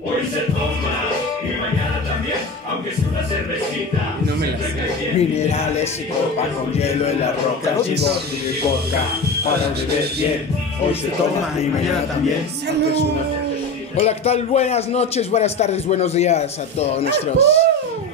Hoy se toma y mañana también, aunque es una cervecita. No me la sé. Minerales y copa con hielo en la roca, chico y coca, para beber bien. Hoy se toma y mañana también. Hola, ¿qué tal? Buenas noches, buenas tardes, buenos días a todos nuestros,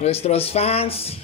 nuestros fans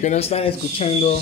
que nos están escuchando.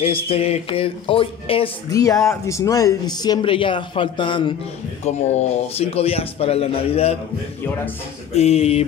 Este, que hoy es día 19 de diciembre, ya faltan como 5 días para la Navidad. ¿Y horas? Y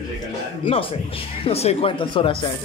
no sé, no sé cuántas horas hay.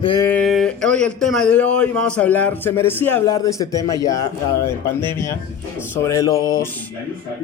Eh, hoy el tema de hoy vamos a hablar, se merecía hablar de este tema ya ah, en pandemia, sobre los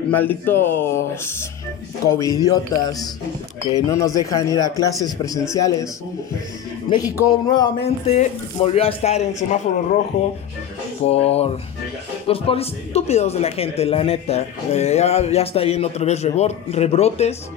malditos covidiotas que no nos dejan ir a clases presenciales. México nuevamente volvió a estar en semáforo rojo por, pues, por estúpidos de la gente, la neta. Eh, ya, ya está viendo otra vez rebrotes.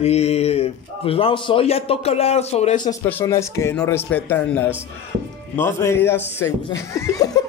Y pues vamos, hoy ya toca hablar sobre esas personas que no respetan las, las medidas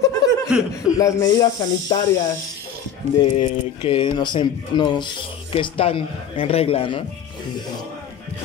las medidas sanitarias de que nos, em- nos que están en regla, ¿no?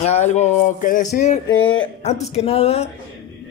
Algo que decir, eh, antes que nada,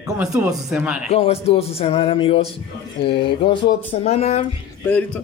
¿Cómo estuvo su semana? ¿cómo estuvo su semana, amigos? Eh, ¿Cómo estuvo tu semana, Pedrito?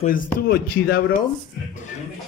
Pues estuvo chida, bro.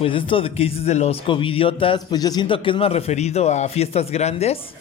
Pues esto de que dices de los covidiotas, pues yo siento que es más referido a fiestas grandes.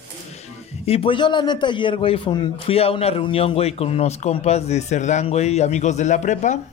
Y pues yo la neta ayer, güey, fui a una reunión, güey, con unos compas de Cerdán, güey, amigos de la prepa.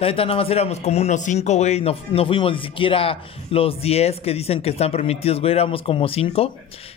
La neta nada más éramos como unos cinco, güey, no, no fuimos ni siquiera los 10 que dicen que están permitidos, güey, éramos como cinco.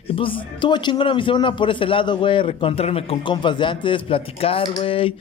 Y pues estuvo chingona mi semana por ese lado, güey, reencontrarme con compas de antes, platicar, güey.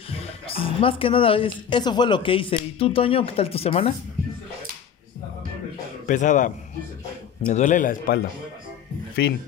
Pues, más que nada, es- eso fue lo que hice. ¿Y tú, Toño, qué tal tu semana? Pesada. Me duele la espalda. Fin.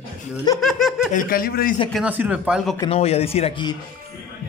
El calibre dice que no sirve para algo que no voy a decir aquí.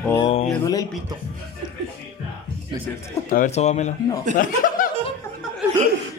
Oh, Le duele el pito. No es cierto. a ver, sóbamelo.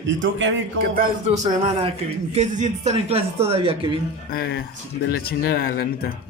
¿Y tú, Kevin? ¿Qué tal tu semana, Kevin? ¿Qué se siente estar en clases todavía, Kevin? Eh, de la chingada, la neta.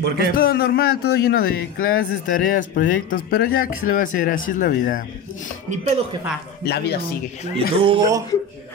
¿Por Pues todo normal, todo lleno de clases, tareas, proyectos, pero ya que se le va a hacer, así es la vida. Ni pedo, jefa. La vida sigue. ¿Y tú, Hugo?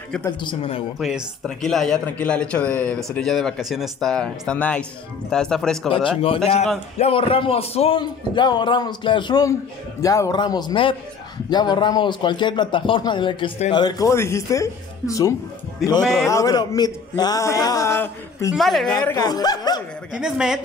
¿Qué tal tu semana, Hugo? Pues tranquila, ya tranquila, el hecho de, de salir ya de vacaciones está, está nice, está, está fresco, Está ¿verdad? chingón. Está Ya, chingón. ya borramos Zoom, ya borramos Classroom, ya borramos Met, ya borramos cualquier plataforma en la que estén. A ver, ¿cómo dijiste? Zoom. Dijo Met. otro, Ah, bueno. Meet. Ah, Vale verga, güey. güey, vale verga. ¿Tienes med?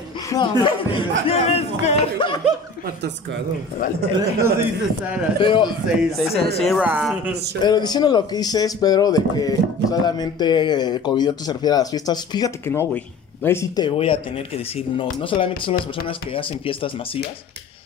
Atascado. No se dice Sara. Pero, Se dice pero diciendo lo que dices, Pedro, de que solamente eh, covidiotas se refiere a las fiestas, fíjate que no, güey. Ahí sí te voy a tener que decir no. No solamente son las personas que hacen fiestas masivas,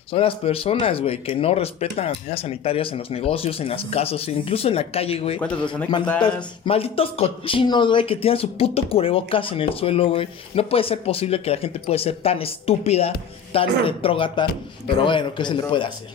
son las personas, güey, que no respetan las medidas sanitarias en los negocios, en las casas, incluso en la calle, güey. Cuéntanos. Malditos, malditos cochinos, güey, que tienen su puto cubrebocas en el suelo, güey. No puede ser posible que la gente puede ser tan estúpida, tan retrógata. Pero bueno, ¿qué se le puede hacer?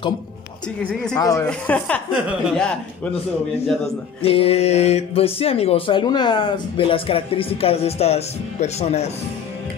¿Cómo? Sigue, sigue, sigue. Ah, sigue. ya, bueno, estuvo bien, ya dos no. Eh, pues sí, amigos, algunas de las características de estas personas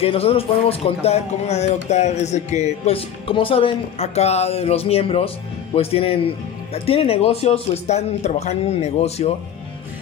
que nosotros podemos contar como una anécdota es de que, pues, como saben, acá de los miembros, pues tienen, tienen negocios o están trabajando en un negocio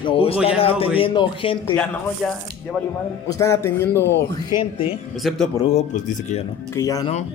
o Hugo, están ya no, güey. atendiendo gente. Ya no, ya, ya valió madre. O están atendiendo gente Excepto por Hugo, pues dice que ya no. que ya no.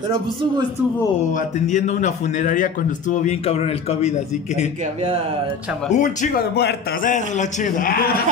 Pero pues Hugo estuvo atendiendo una funeraria cuando estuvo bien cabrón el COVID, así que. Así que había chamba. Un chingo de muertos, eso es lo chido.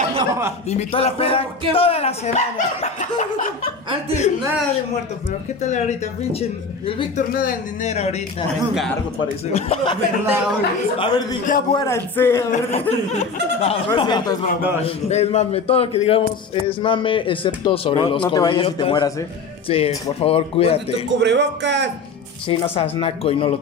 Invitó a la peda toda la semana. Antes nada de muerto, pero ¿qué tal ahorita, pinche? El Víctor nada en dinero ahorita. Me encargo, parece. A ver, di ya muéranse. A ver, No, no es cierto, es broma. Es mame, todo lo que digamos es mame, excepto sobre No, los no te vayas y te mueras, eh. Sí, por favor, cuídate. tu cubrebocas! Sí, no seas naco y no lo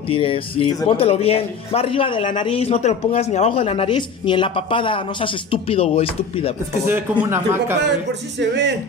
tires. Y Este es el póntelo bien. Va arriba de la nariz, no te lo pongas ni abajo de la nariz ni en la papada. No seas estúpido o estúpida. por Es que se ve como una maca, papá de güey. por sí se ve.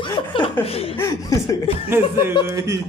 Ese, güey.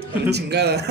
Chingada.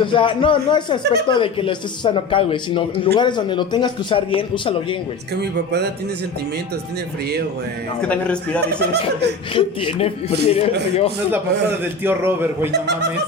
O sea, no, no es aspecto de que lo estés usando acá, güey. Sino en lugares donde lo tengas que usar bien, úsalo bien, güey. Es que mi papá tiene sentimientos, tiene frío, güey. Es que también respira, dice. ¿Qué tiene? Tiene frío. No es la papada del tío Robert, güey, no mames.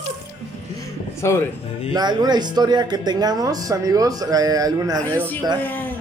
Sobre. ¿Alguna historia que tengamos, amigos? Eh, ¿Alguna anécdota?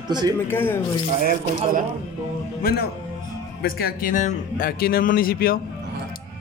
¿Tú sí? Me caga, güey. A ver, cuéntala. Bueno, ves que aquí en el, aquí en el municipio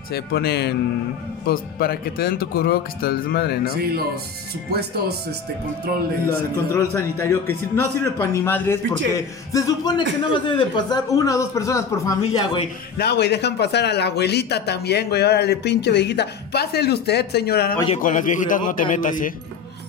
se ponen, pues, para que te den tu cubrebocas está el desmadre, ¿no? Sí, los supuestos este, control de Lo sanidad. control sanitario que no sirve para ni madres porque se supone que nada más debe de pasar una o dos personas por familia, güey. No, güey, dejan pasar a la abuelita también, güey. Órale, pinche viejita. Pásele usted, señora. Oye, con las viejitas no te metas, güey. ¿eh?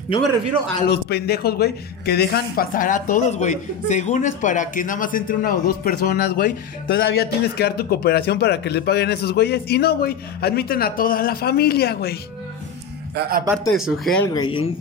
Yo me refiero a los pendejos, güey, que dejan pasar a todos, güey. Según es para que nada más entre una o dos personas, güey. Todavía tienes que dar tu cooperación para que le paguen a esos güeyes. Y no, güey, admiten a toda la familia, güey. A- aparte de su gel, güey.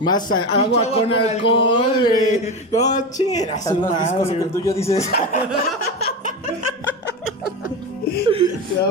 Más a- agua con con alcohol, güey. No, chinga, su madre, que el tuyo, dices.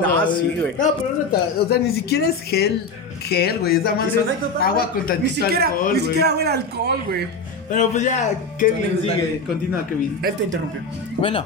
No, sí, güey. No, pero neta, o sea, ni siquiera es gel, gel, güey. Esa madre es agua con tantito Ni siquiera, alcohol, ni siquiera huele alcohol, güey. Pero pues ya, Kevin, sigue. dale. Continúa, Kevin. Él te interrumpió. Bueno,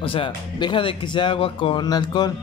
o sea, deja de que sea agua con alcohol.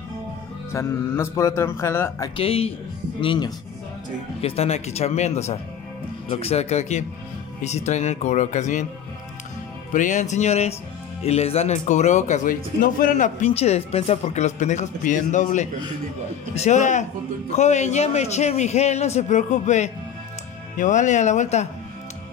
O sea, no es por otra jalada. Aquí hay niños que están aquí chambeando, o sea, lo que sea de cada quien. Y si traen el cubrebocas bien. Pero llegan señores y les dan el cubrebocas, güey. No fueron a pinche despensa porque los pendejos piden doble. Dice, ahora, joven, ya me eché mi gel, no se preocupe. Y vale, a la vuelta.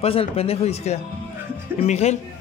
Pasa el pendejo y se queda. ¿Y mi gel?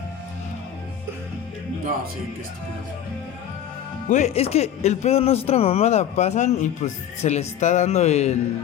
No, sí, qué estúpido. Güey, es que el pedo no es otra mamada. Pasan y pues se les está dando el,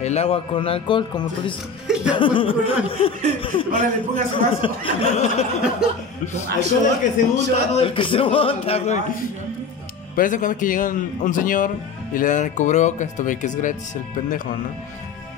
El el agua con alcohol, como tú dices. Ahora le pongas vaso. Alcohol que se unta, no del que se monta, güey. Pero es de cuando que llega un, un señor y le dan el cubrebocas, tú ves que es gratis el pendejo, ¿no?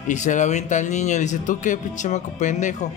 Y se lo avienta al niño y le dice, ¿tú qué pinche maco pendejo?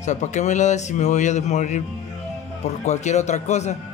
O sea, ¿para qué me lo das si me voy a morir por cualquier otra cosa?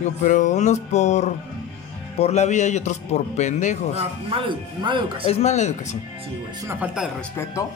Digo, pero unos por por la vida y otros por pendejos. No, mala, edu- mala educación. Es mala educación. Sí, güey, es una falta de respeto.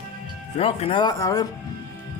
Primero que nada, a ver,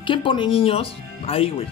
¿quién pone niños ahí, güey?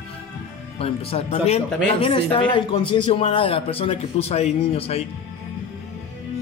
Para empezar. También, También, también, sí, está también. la inconsciencia humana de la persona que puso ahí niños ahí.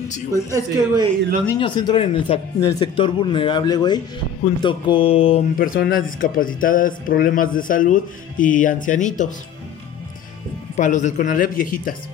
Sí, güey. Pues es que, güey, los niños entran en el, sac- en el sector vulnerable, güey, junto con personas discapacitadas, problemas de salud y ancianitos. Para los del Conalep, viejitas.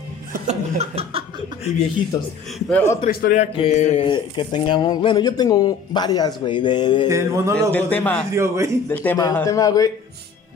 y viejitos. Pero otra historia que, que tengamos. Bueno, yo tengo varias, güey. De, de- Del monólogo del del tema. vidrio, güey. Del tema. Del tema, güey.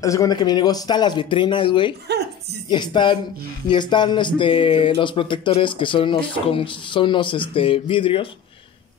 Haz de cuenta que mi negocio están las vitrinas, güey. Y están, y están este, los protectores que son unos, con- son unos este, vidrios.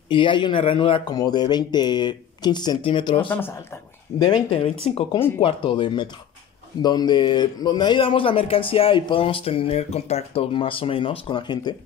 Y hay una ranura como de 20, 15 centímetros. Está más alta, güey. De 20, 25, como un cuarto de metro. Donde, donde ahí damos la mercancía y podemos tener contacto más o menos con la gente.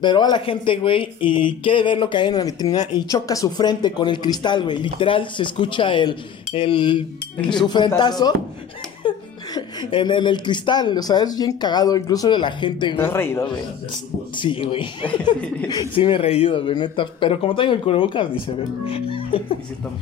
Pero va la gente, güey, y quiere ver lo que hay en la vitrina y choca su frente con el cristal, güey. Literal, se escucha el, el, su frentazo en, el- el cristal. O sea, es bien cagado, incluso de la gente, Te güey. has reído, güey. Sí, güey. sí me he reído, güey, neta. Pero como traigo el cubrebocas. Dice Tom.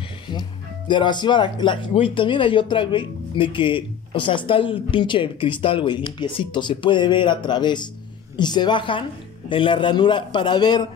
Pero así va la, Güey, también hay otra, güey. De que. O sea, está el pinche cristal, güey, limpiecito. Se puede ver a través. Y se bajan en la ranura para ver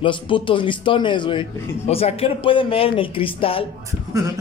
los putos listones, güey. O sea, ¿qué no pueden ver en el cristal?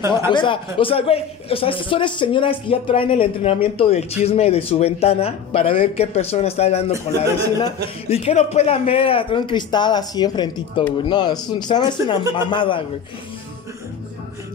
O, o sea, o sea, güey. O sea, son esas señoras que ya traen el entrenamiento del chisme de su ventana para ver qué persona está hablando con la vecina. Y que no puedan ver a un cristal así enfrentito, güey. No, es, es una mamada, güey.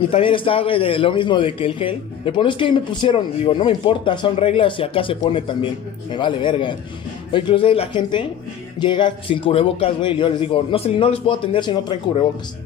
Y también está, güey, de lo mismo de que el gel. Le pones que ahí me pusieron. Digo, no me importa, son reglas y acá se pone también. Me vale verga. O incluso la gente llega sin cubrebocas, güey. Y yo les digo, no, no les puedo atender si no traen cubrebocas.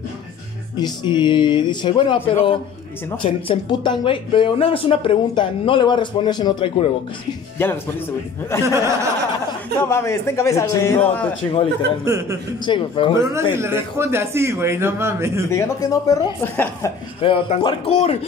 Y, y dice, bueno, pero. Y se enoja. Se, se emputan, güey. Pero nada más una pregunta. No le voy a responder si no trae cubrebocas. Ya le respondiste, güey. no mames, ten cabeza, güey. No, te chingó literalmente. Sí, güey, pero. Pero nadie le responde así, güey, no mames. Diga no que no, perro. Pero tan. ¡Parkour!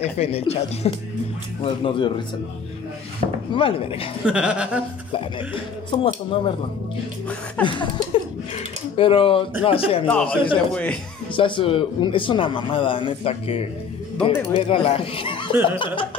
F en el chat. No, no dio risa. Vale, verga. La neta. Somos hasta no verlo. Pero, no, sí, amigos. No, es, un- es una mamada, neta, que, ¿Dónde, güey? Ver a la,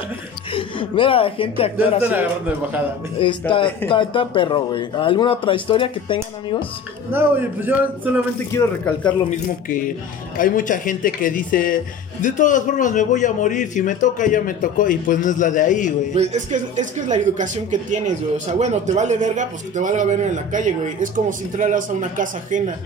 ver a la gente actuar están así. agarrando de bajada. Está, está, está perro, güey. ¿Alguna otra historia que tengan, amigos? No, güey, pues yo solamente quiero recalcar lo mismo que hay mucha gente que dice, de todas formas me voy a morir, si me toca ya me tocó, y pues no es la de ahí, güey. Pues es que es, es que es la educación que tienes, güey. O sea, bueno, te vale verga, pues que te valga verga en la calle, güey. Es como si entraras a una casa ajena.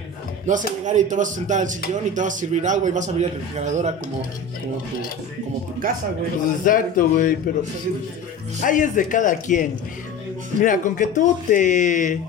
No vas a llegar y te vas a sentar al sillón y te vas a servir agua y vas a abrir la refrigeradora como, como, tu, como tu casa, güey. Exacto, güey, pero ahí es de cada quien. Mira, con que tú te...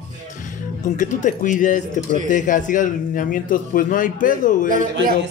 Con que tú te cuides, te protejas, sigas los lineamientos, pues no hay pedo, güey.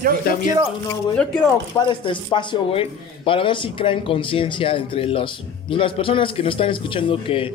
Yo, yo quiero, no, yo quiero ocupar este espacio, güey, para ver si crean conciencia entre los, las personas que nos están escuchando que,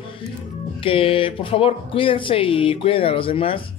que, por favor, cuídense y cuiden a los demás.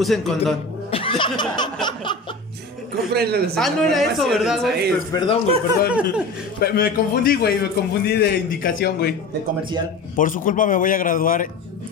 Usen condón. Cómprenlos en Ah, no era eso, ¿verdad, güey? Pues perdón, güey, perdón. Me- confundí, güey, me confundí de indicación, güey. De comercial. Por su culpa me voy a graduar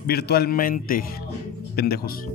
virtualmente. Pendejos.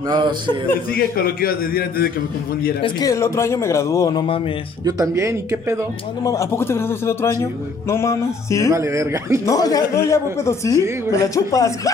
No, sí. Sigue con lo que ibas a decir antes de que me confundiera. Es que el otro año me graduó, no mames. Yo también, ¿y qué pedo? Ah, no mames. ¿A poco te graduaste el otro año? no mames. ¿Sí? Me vale verga. No, ya, no, ya, pero sí. Sí, güey. Me la chupas.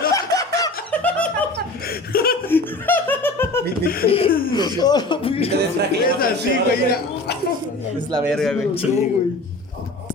Es así, güey. Es la verga, güey.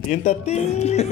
Siéntate.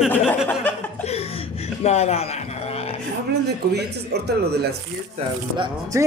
No, no, no, no. Hablan de es ahorita lo de las fiestas, ¿no? Sí,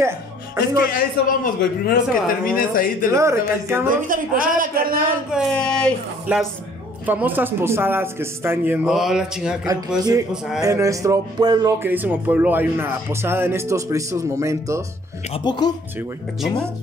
Es que a eso vamos, güey. Primero que termines ahí Luego lo recalcamos. diciendo. Ah, carnal, güey. Las famosas posadas que se están yendo. Oh, la chingada que no Aquí, hacer posada, en nuestro pueblo, queridísimo pueblo, hay una posada en estos precisos momentos. ¿A poco? Sí, güey. ¿No más?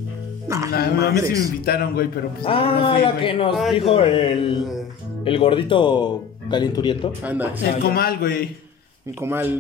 Nah, a mí sí me invitaron, güey, pero pues no Ah, fui, la güey. que nos dijo el, el gordito calenturiento. Anda, El comal, güey. un comal.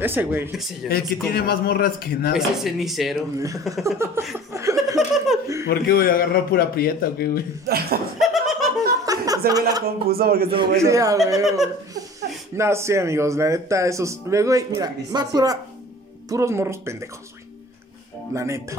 Ese, güey. El que tiene más morras que nada. Ese cenicero. ¿Por qué, güey? Agarró pura prieta o qué, güey? Ese güey la compuso porque estuvo Sí, bueno. a huevo. No, sí, amigos, la neta, esos. Güey, mira, más pura, puros morros pendejos, güey. La neta.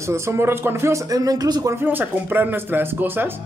Son, son morros. Cuando fuimos, eh, incluso cuando fuimos a comprar nuestras cosas,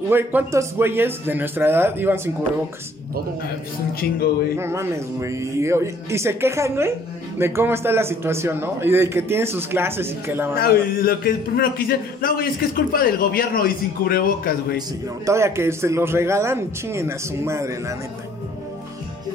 güey, ¿cuántos güeyes de nuestra edad iban sin cubrebocas? Ah, pues un chingo, güey. No mames, güey. Y se quejan, güey, de cómo está la situación, ¿no? Y de que tienen sus clases y que la No, mamá. güey, lo que primero que dicen, no, güey, es que es culpa del gobierno y sin cubrebocas, güey. No, todavía que se los regalan, chinguen a su madre, la neta.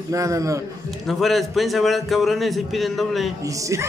No, no, no. No fuera despensa, ¿verdad, cabrones? Ahí piden doble. Y sí.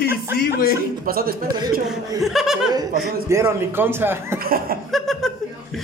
Y sí, güey. Pasó despensa, de hecho. Pasó despensa. Dieron liconza.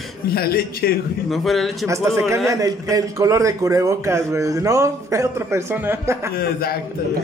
La leche, güey. No fuera leche Hasta se cambian el, el color de cubrebocas, güey. No, es otra persona. Exacto, güey.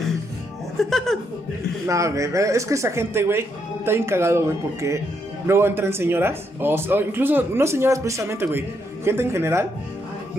no, güey. Es que esa gente, güey, está bien cagado, güey, porque luego entran señoras, o, o incluso no señoras precisamente, güey, gente en general.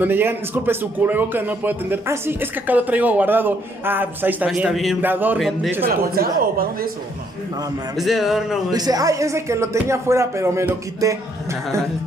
Donde llegan, disculpe, su cubrebocas no puedo atender. Ah, sí, es que acá lo traigo guardado. Ah, pues ahí está Ahí bien. está bien, De adorno, pendejo. pinche ¿La bolsa estúpida. o para dónde es eso? No. No, mames. Es de adorno, güey. Dice, ay, es de que lo tenía afuera, pero me lo quité.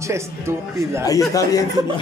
Che, estúpida. Ahí está bien, señor.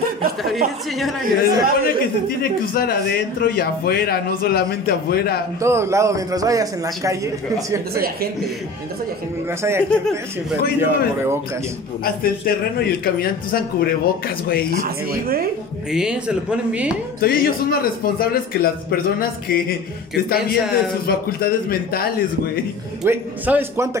Está bien, señora. Se supone que se tiene que usar adentro y afuera, no solamente afuera. En todos lados, mientras vayas en la calle, Mientras haya gente. Mientras haya gente. mientras haya gente, siempre Güey, no lleva cubrebocas. Hasta el terreno y el caminante usan cubrebocas, güey. Sí, güey. Bien, se lo ponen bien. Todavía ellos son más responsables que las personas que, Que están bien de piensan. sus facultades mentales, güey. Güey, ¿sabes cuánta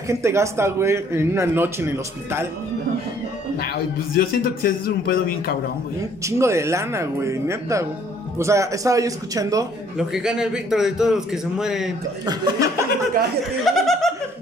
gente gasta, güey, en una noche en el hospital? Nah, pues yo siento que es un pedo bien cabrón, güey. Un chingo de lana, güey, neta, güey. O sea, estaba yo escuchando. Lo que gana el Víctor de todos los que se mueren.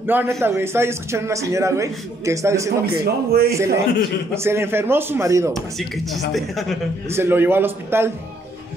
No, neta, güey, estaba yo escuchando una señora, güey, que está diciendo que se le, se le enfermó su marido, güey. Así que chiste. Y se lo llevó al hospital.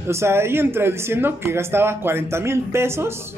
O sea, ahí entre diciendo que gastaba 40 mil pesos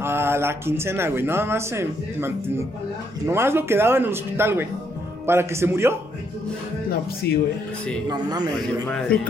a la quincena, güey. Nada más se manten- Nomás lo que daba en el hospital, güey. Para que se murió. No, pues sí, güey. Sí. No mames, Oye, güey. madre.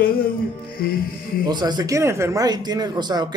O sea, se quiere enfermar y tienes, o sea, ok,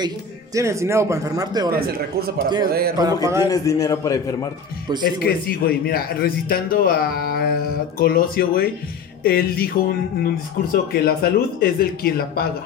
tienes dinero para enfermarte, ahora. Tienes el recurso para Tienes- poder. para Como que pagar. tienes dinero para enfermarte. Pues es sí, que güey. sí, güey. Mira, recitando a Colosio, güey, él dijo un, en un discurso que la salud es del quien la paga.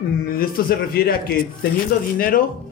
Mm, Esto se refiere a que teniendo dinero,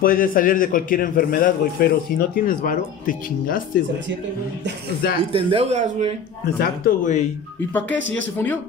puedes salir de cualquier enfermedad, güey. Pero si no tienes varo, te chingaste, güey. O sea, Y te endeudas, güey. exacto, güey. ¿Y para qué? Si ya se fundió.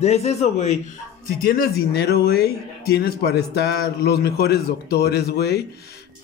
Es eso, güey. Si tienes dinero, güey, tienes para estar los mejores doctores, güey.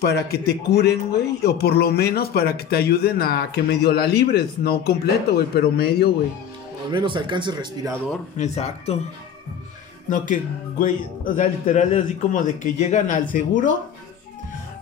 Para que te curen, güey. O por lo menos para que te ayuden a que medio la libres. No completo, güey, pero medio, güey. Al menos alcance respirador. Exacto. No, que, güey, o sea, literal es así como de que llegan al seguro,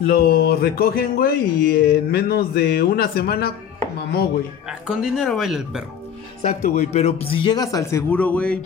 lo recogen, güey, y en menos de una semana mamó, güey. Ah, con dinero baila el perro. Exacto, güey, pero pues, si llegas al seguro, güey,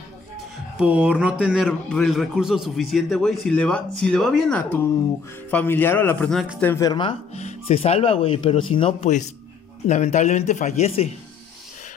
por no tener el recurso suficiente, güey, si le va si le va bien a tu familiar o a la persona que está enferma, se salva, güey, pero si no, pues lamentablemente fallece.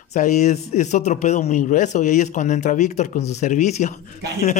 O sea, es, es otro pedo muy grueso y ahí es cuando entra Víctor con su servicio. Tengo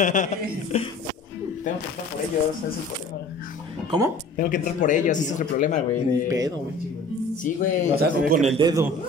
que entrar por ellos, ese es el problema. ¿Cómo? Tengo que entrar por ellos, ese es el problema, güey. de- Pedo, güey. Sí, güey. Saco con el dedo.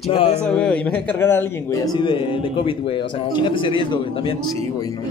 Chingate eso, güey. Y me dejé cargar a alguien, güey, así de, de COVID, güey. O sea, chingate ese riesgo, güey, también. Sí, güey, no.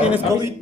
¿Tienes COVID?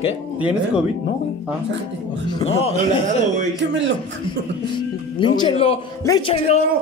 ¿Qué? ¿Tienes COVID? No, güey. Ah. No, no le ha dado, güey. Quémelo. Línchenlo, línchenlo.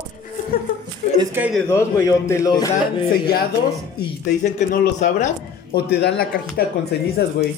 Es que hay de dos, güey. O te los dan sellados y te dicen que no los abras. O te dan la cajita con cenizas, güey.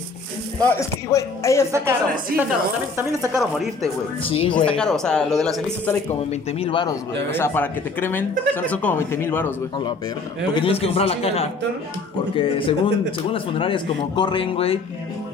No, es que, güey, ahí está caro. está caro. También, también está caro morirte, güey. Sí, Está güey. caro. O sea, lo de la ceniza sale como en 20 mil baros, güey. O sea, para que te cremen, son, son como 20 mil baros, güey. A la verga. Porque tienes que comprar la caja. Porque según, según las funerarias como corren, güey,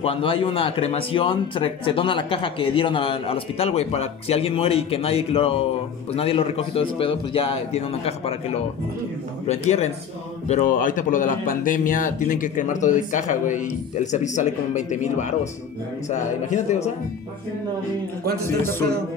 cuando hay una cremación, se, se dona la caja que dieron al, al hospital, güey, para si alguien muere y que nadie lo, pues nadie lo recoge todo ese pedo, pues ya tiene una caja para que lo, lo entierren. Pero ahorita por lo de la pandemia tienen que cremar todo de caja, güey, y el servicio sale como en 20 mil baros. O sea, imagínate, o sea. ¿Cuánto está?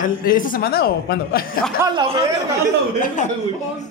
¿al- ¿Esta semana o cuándo? ¡A la verga!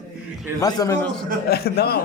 Más o menos. no,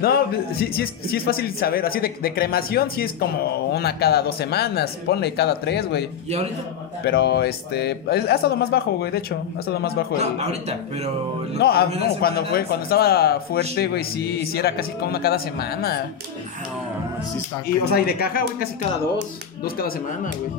no, sí, sí, es, sí es fácil saber. Así de, de cremación, sí es como una cada dos semanas. Ponle cada tres, güey. ¿Y ahorita? Pero este. es- Ha estado más bajo, güey, de hecho. Ha estado más bajo. el- No, ahorita, pero... No, ah, no, cuando fue, cuando estaba fuerte, güey, sí, sí era casi como una cada semana. No, sí está. Y, o sea, y de caja, güey, casi cada dos, dos cada semana, güey.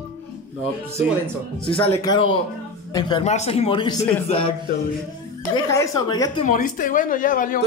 No, pues sí. Denso. Sí sale caro enfermarse y morirse. Exacto, güey. Deja eso, güey. Ya te moriste, bueno, ya valió.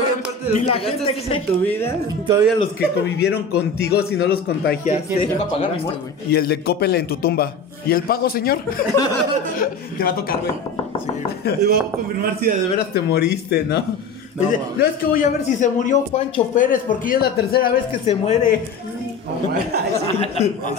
Y la te gente que en tu vida... Todavía los que convivieron contigo si no los ¿Quién contagiaste. va a pagar mi muerte? Y el de Coppel en tu tumba. ¿Y el pago, señor? Te va a tocar, güey. Y vamos a confirmar si de veras te moriste, ¿no? No, Dice, no, es que voy a ver si se murió Juancho Pérez porque ya es la tercera vez que se muere.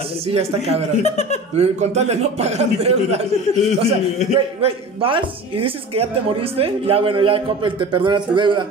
Sí, ya está cabrón. Contarle no pagar deudas. O sea, güey, güey, vas y dices que ya te moriste. Ya, bueno, ya Coppel te perdona tu deuda.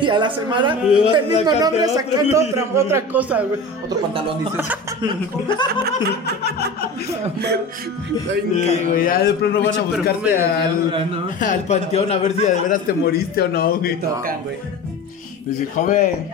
Y a la semana, el mismo nombre otro. sacando otra, otra cosa, güey. Otro pantalón, dices. Ay, güey, ya de pronto van a de al, al panteón a ver si de veras te moriste o no, güey. Tocan, güey. Dice, joven,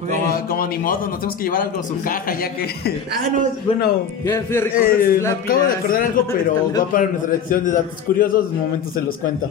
Como, como ni modo, nos tenemos que llevar algo a su caja ya que. Ah, no, bueno. Ya fui a recoger eh, me acabo de acordar algo, pero va para nuestra lección de datos curiosos. En un momento se los cuento.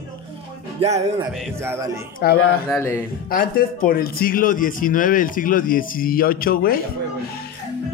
ya de una vez, ya dale. Ah, va. Dale. Antes, por el siglo XIX, el siglo XVIII, güey,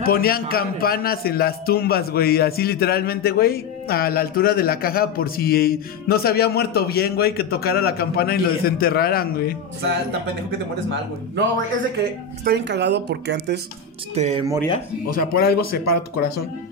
ponían campanas en las tumbas, güey, así literalmente, güey, a la altura de la caja por si no se había muerto bien, güey, que tocara la campana y lo desenterraran, güey. O sea, tan pendejo que te mueres mal, güey. No, güey, es de que está bien cagado porque antes te morías. O sea, por algo se para tu corazón.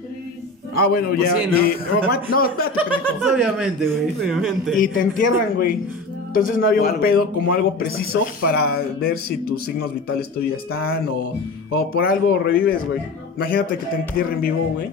Ah, bueno, Pues ya. sí, ¿no? y- oh, what? no, espérate, pendejo. Obviamente, güey. Y te entierran, güey. Entonces no había ¿Cuál, un pedo como algo preciso para ver si tus signos vitales todavía están o, o por algo revives, güey. Imagínate que te entierren vivo, güey.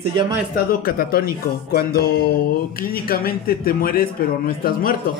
Se llama estado catatónico, cuando clínicamente te mueres pero no estás muerto.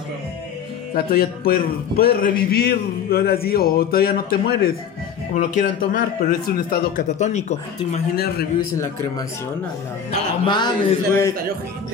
O sea, todavía puedes, puedes revivir, ahora sí, o todavía no te mueres, como lo quieran tomar, pero es un estado catatónico. ¿Te imaginas revives en la cremación? A la... No mames, güey.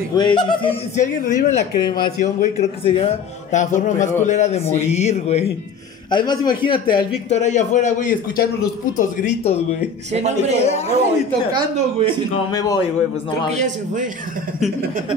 Güey, si, si alguien revive en la cremación, güey, creo que sería la forma más culera de morir, güey. Además, imagínate al Víctor allá afuera, güey, escuchando los putos gritos, güey. Sí, no, Y hombre. y tocando, güey. Si no me voy, güey, pues no Creo que ya se fue.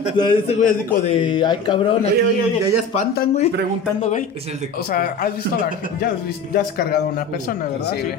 O sea, ese güey así como de, ay cabrón, aquí Oye, oye, oye. ya, ya espantan, güey. Preguntando, güey. Es el de O sea, has visto la. Ya has, vis- ya has cargado a una persona, ¿verdad? Sí, güey.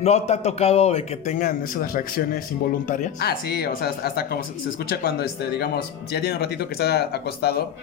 ¿no te ha tocado de que tengan esas reacciones involuntarias? Ah, sí, o sea, hasta como se se escucha cuando, este, digamos, ya tiene un ratito que está acostado,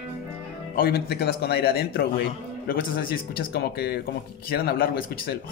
obviamente te quedas con aire adentro, güey. Luego estás así, escuchas como que, como que quisieran hablar, güey, escuchas el...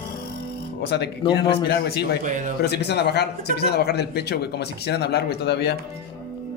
O sea, de que No quieren mames. respirar, güey, sí, güey. Pero se empiezan a bajar, se empiezan a bajar del pecho, güey, como si quisieran hablar, güey, todavía.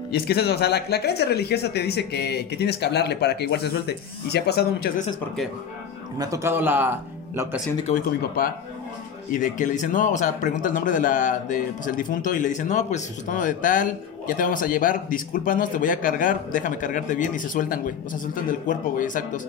Y es que es eso, o sea, la, la creencia religiosa te dice que, que tienes que hablarle para que igual se suelte. Y se ha pasado muchas veces porque me ha tocado la, la ocasión de que voy con mi papá y de que le dicen, no, o sea, pregunta el nombre de la, de, pues, el difunto y le dicen, no, pues, sustano de tal, ya te vamos a llevar, discúlpanos, te voy a cargar, déjame cargarte bien y se sueltan, güey. O sea, sueltan del cuerpo, güey, exactos.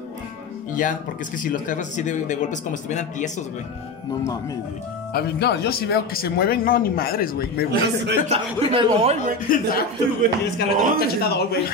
Y ya, porque es que si los cargas así de, de golpes como si estuvieran tiesos, güey. No mames, güey. A mí, no, yo sí veo que se mueven, no, ni madres, güey. Me voy, me voy, güey. Exacto, güey. Tienes que agarrar un cachetador, güey.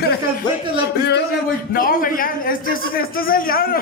Saca la pistola, güey. No, güey, ya, esto es, esto es el diablo.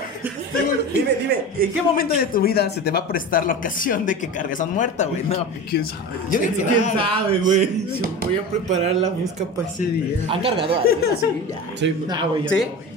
Dime, dime, ¿en qué momento de tu vida se te va a prestar la ocasión de que cargues a muerta, güey? No. ¿Quién sabe? Yo ¿Quién no. sabe, güey? Voy a preparar la busca para ese día. ¿Han cargado a alguien así? Ya. No, güey. ¿Sí? No,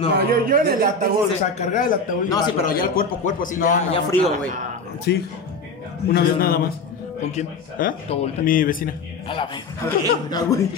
yo, yo en el ataúd, o sea, cargar el ataúd. No, sí, pero ya el cuerpo, cuerpo, así, No, ya, no, ya no. frío, güey. Sí. Una vez nada más. ¿Con quién? ¿Eh? Mi vecina. A la vez.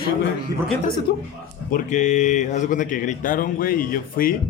¿Y por qué entraste tú? Porque haz de cuenta que gritaron, güey, y yo fui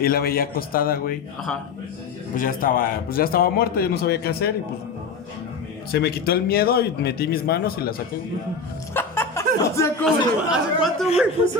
y la veía acostada, güey. Ajá. Pues ya estaba, pues ya estaba muerta, yo no sabía qué hacer y pues se me quitó el miedo y metí mis manos y la saqué. O sea, ¿cómo? ¿Hace cuánto, güey? fue eso?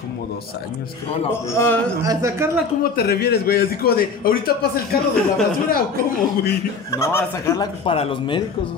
Como dos años. creo. Ah, a sacarla, ¿cómo te refieres, güey? Así como de, ¿ahorita pasa el carro de la basura o cómo, güey? No, a sacarla para los médicos.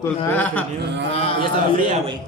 Todo el pedo que tenía. ya estaba fría, güey.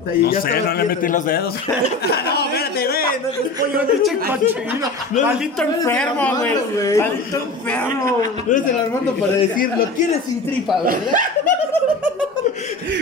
O sea, y No ya sé, no le metí los dedos. No, espérate, güey. No, es pollo, Pinche cochino. Maldito enfermo, güey. Maldito enfermo. No eres el Armando para decir, lo quieres sin tripa, ¿verdad?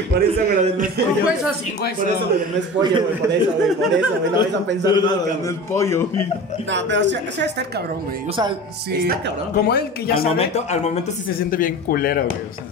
Por eso, pero no es pollo. Un hueso sin hueso. Por eso, güey, no es pollo, güey. Por eso, güey. Por eso, güey. No vais a pensar nada. Ganó el pollo, güey. No, pero sí, sí a estar cabrón, güey. O sea, sí. Está cabrón. Como él que ya al sabe. momento, al momento sí se siente bien culero, güey. O sea,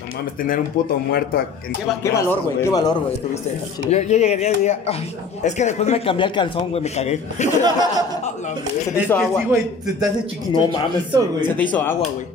no mames, tener un puto muerto en ¿Qué, va- qué brazos, valor, güey? ¿Qué valor, güey, tuviste? Yo, yo llegaría y diría, ay, Es que después me cambié el calzón, güey, me cagué. Se te Es hizo que agua. sí, güey, se te hace chiquito. No mames, güey. Se te hizo agua, güey.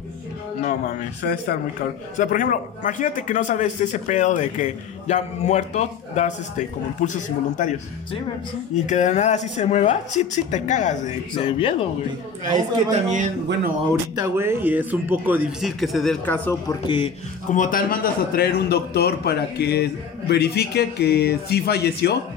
No mames, debe estar muy cabrón. O sea, por ejemplo, imagínate que no sabes ese pedo de que ya muerto das este como impulsos involuntarios. Sí, güey, sí. Y que de nada así se mueva, sí, sí te cagas de, de miedo, güey. Es que también, bueno, ahorita, güey, es un poco difícil que se dé el caso porque como tal mandas a traer un doctor para que verifique que sí falleció.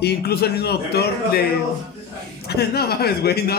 E incluso el mismo doctor le... No mames, güey, no.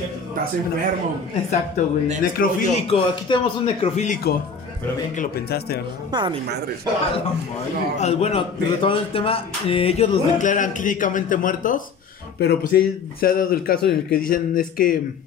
Estás enfermo. Exacto, güey. Necrofílico, aquí tenemos un necrofílico. Pero bien que lo pensaste, ¿verdad? No, ni madre. Ah, bueno, retomando el tema, eh, ellos los declaran clínicamente muertos, pero pues sí se ha dado el caso en el que dicen es que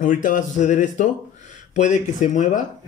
ahorita va a suceder esto, puede que se mueva,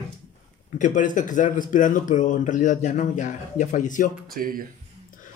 que parezca que está respirando, pero en realidad ya no, ya, ya falleció. Sí, ya.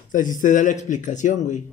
O sea, si se da la explicación, güey.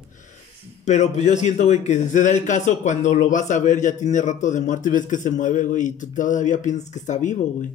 Pero pues yo siento, güey, que se da el caso cuando lo vas a ver, ya tiene rato de muerto y ves que se mueve, güey, y tú todavía piensas que está vivo, güey.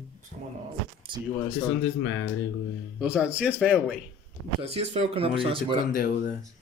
Sí, güey. Es eso- un desmadre, güey. O sea, sí es feo, güey. O sea, sí es feo que una persona Morirte se muera. con deudas.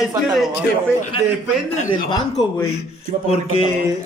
Es que de- depe- depende del banco, güey. Porque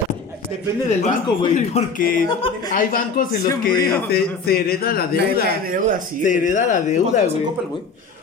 depende del banco, güey. Porque hay bancos en los que se, se hereda la deuda. La deuda, sí, Se güey. hereda la deuda, güey.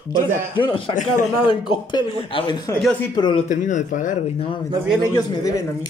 Güey? O sea, Yo no he sacado nada en Coppel, güey. Ah, bueno. yo sí, pero lo termino de pagar, güey. No, Más no, bien no, ellos no. me deben a mí.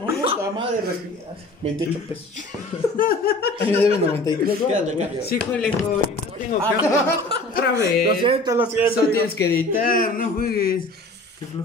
Puta madre, respira. 28 pesos. A mí me deben 93 Quédate, güey. cambio. Sí, joder, joven. Tengo que Otra vez. Lo siento, lo siento. Eso tienes que editar, no juegues.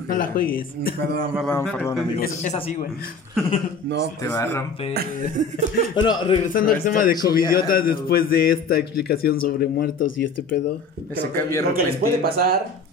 No la juegues. Perdón, perdón, perdón, amigos. Es, es así, güey. No, Te va a romper. Bueno, regresando No, al tema de covidiotas después de esta explicación sobre muertos y este pedo. Lo que les puede pasar,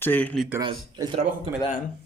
Sí, literal. el trabajo que me dan.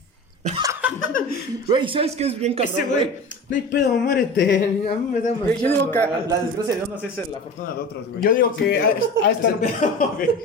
Güey, ¿sabes qué es bien cabrón, Ese güey, no hay pedo, muérete. A mí me da más. Yo digo que, La desgracia de unos es la fortuna de otros, güey. yo digo que a, estar...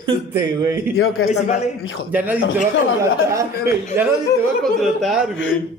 Este, güey. Digo que a Güey, estar... sí vale. Ya nadie te va a contratar, güey. Ya nadie te va a contratar, güey.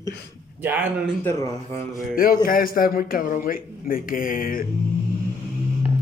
Ya, no lo interrumpan, güey. Digo que a estar muy cabrón, güey, de que...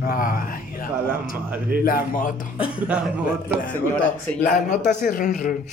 Ay, la, la madre. la moto. La moto. La señora, moto. señora. La nota hace run run.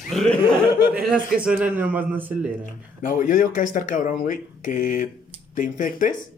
De las que suenan nomás no aceleran. No, yo digo que a estar cabrón, güey, que te infectes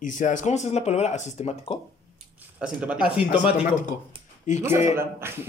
y seas, ¿cómo se es la palabra? ¿Asistemático? Asintomático. Asintomático. Y No que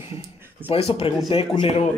por eso pregunté, culero.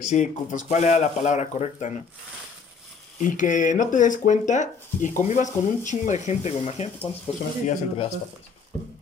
Sí, pues cuál era la palabra correcta, ¿no? Y que no te des cuenta y convivas con un chingo de gente, güey. Imagínate cuántas personas tienes entre las patas.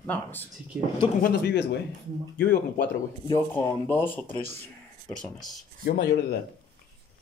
No, pues, ¿tú con cuántos vives, güey? Yo vivo con cuatro, güey. Yo con dos o tres personas. Yo mayor de edad.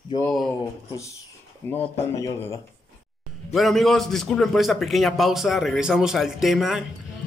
Yo, pues, no tan mayor de edad. Bueno, amigos, disculpen por esta pequeña pausa. Regresamos al tema.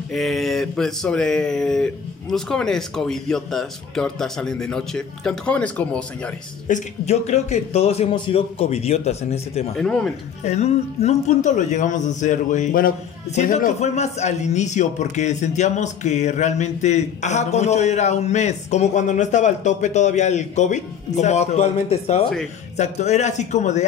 Eh, pues sobre los jóvenes covidiotas que ahorita salen de noche. Tanto jóvenes como señores. Es que yo creo que todos hemos sido covidiotas en este tema. En un momento. En un, en un punto lo llegamos a hacer, güey. Bueno, siento ejemplo- que fue más al inicio porque sentíamos que realmente Ajá, cuando cuando- mucho era un mes. Como cuando no estaba al tope todavía el COVID, como Exacto. actualmente estaba. Sí. Exacto, era así como de,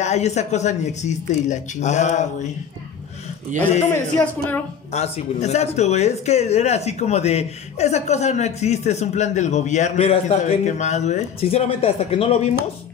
ay, esa cosa ni existe y la chingada, güey. Y O sea, tú me decías, culero. Ah, sí, güey. Exacto, güey, es que era así como de, esa cosa no existe, es un plan del gobierno, Pero hasta sabe que- qué más, güey. Sinceramente, hasta que no lo vimos,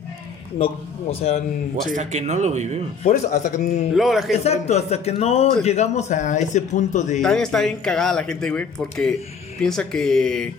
no, o sea, O hasta que no lo vivimos. por eso, hasta que Luego la gente. Exacto, hasta que no Sí. llegamos a ese punto de... También está bien cagada la gente, güey, porque piensa que.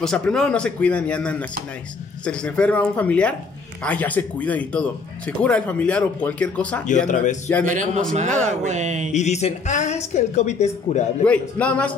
O sea, primero no se cuidan y andan así nice. Se les enferma un familiar, ah, ya se cuidan y todo. Se cura el familiar o cualquier cosa. Y otra vez. Ya andan como sin mamada, nada, güey. güey. y dicen, ah, es que el COVID es curable. Güey, nada más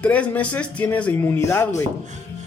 tres meses tienes de inmunidad, güey.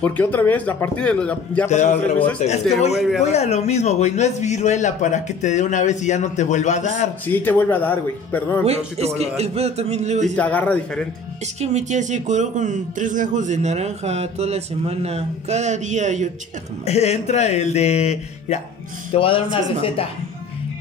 Porque otra vez, a partir de los. Ya Te pasan el tres güey. Es te que voy, vuelve a voy dar. a lo mismo, güey, no es viruela para que te dé una vez y ya no te vuelva a dar. Sí, te vuelve a dar, güey. Perdón, Güey, pero sí te es vuelve que a el dar. pedo también le Y te decir. agarra diferente. Es que mi tía se curó con tres gajos de naranja toda la semana. Cada día yo, chica. Entra el de, mira, te voy a dar una receta.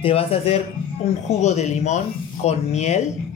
Te vas a hacer un jugo de limón con miel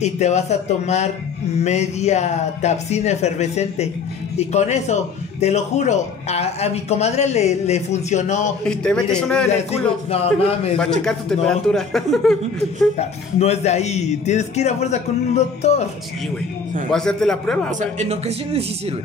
y te vas a tomar media tapsina efervescente. Y con eso, te lo juro, a, a mi comadre le, le funcionó. Y te metes una en el así, culo. No mames. Para checar tu no. temperatura. No es de ahí. Tienes que ir a fuerza con un doctor. Sí, güey. Voy a hacerte la prueba. O sea, en ocasiones sí sirve.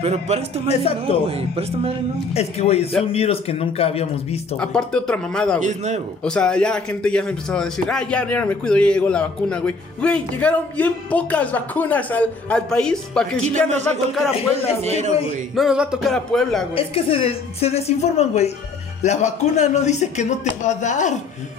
Pero para esta madre Exacto. no, güey. Para esta madre no. Es que, güey, es Ya. un virus que nunca habíamos visto. Aparte otra mamada, Y güey. es nuevo. O sea, ya la gente ya se empezó a decir, ah, ya, ya me cuido, ya llegó la vacuna, güey. Güey, llegaron bien pocas vacunas al, al país para que Aquí siquiera nos va a tocar a Puebla, güey. No nos va a tocar a Puebla, güey. Es que se, des- se desinforman, güey. La vacuna no dice que no te va a dar.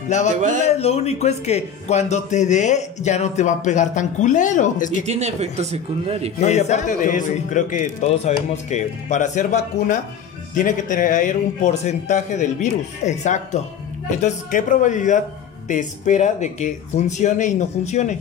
La vacuna dar. lo único es que cuando te dé ya no te va a pegar tan culero. Es y que- tiene efectos secundarios. No, y aparte de eso, creo que todos sabemos que para hacer vacuna tiene que traer un porcentaje del virus. Exacto. Entonces, ¿qué probabilidad te espera de que funcione y no funcione?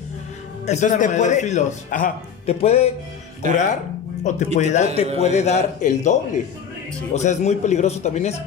Es un arma de dos filos. Ajá, te puede curar O te Y puede te dar. o te puede dar el doble. o sea, es muy peligroso también eso.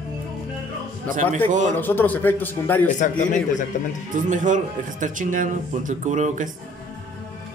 O sea, Aparte mejor- con los otros efectos secundarios. que Exactamente, tiene, exactamente. Entonces mejor estar chingando, ponte el cubrebocas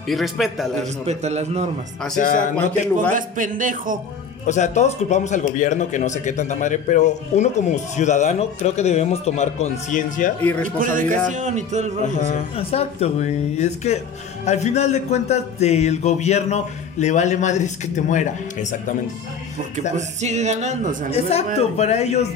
Y respeta y las respeta las normas. Así O sea, sea, no cualquier te lugar. pongas pendejo. O sea, todos culpamos al gobierno que no sé qué tanta madre, pero uno como ciudadano creo que debemos tomar conciencia. Y Y por responsabilidad. educación y todo el rollo. Ajá. o sea. Exacto, güey. Es que al final de cuentas el gobierno le vale madres que te muera. Exactamente. Porque O sea, pues sigue ganando. O sea, Exacto, para ellos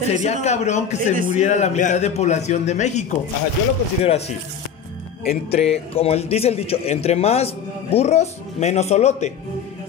sería cabrón que se muriera la mitad Mira. de población de México. Ajá, yo lo considero así. Entre, como el- dice el dicho, entre más burros, menos solote.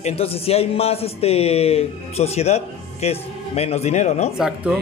Entonces, si hay más este sociedad, que es menos dinero, ¿no? Exacto.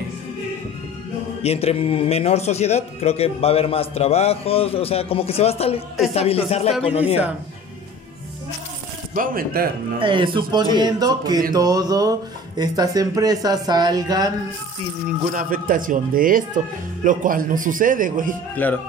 Y entre menor sociedad, creo que va a haber más trabajos, o sea, como que se va a estabilizar la economía. Va a aumentar, ¿no? Eh, suponiendo que todo estas empresas salgan sin ninguna afectación de esto, lo cual no sucede, güey. Claro.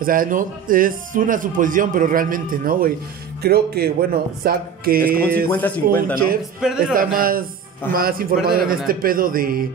O sea, no es una suposición, pero realmente no, güey. Creo que, bueno, Zack, que Es como un es 50-50, un ¿no? chef, Es perder o está más, más informado en este pedo de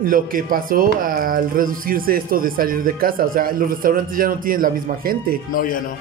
lo que pasó al reducirse esto de salir de casa. O sea, los restaurantes ya no tienen la misma gente. No, ya no.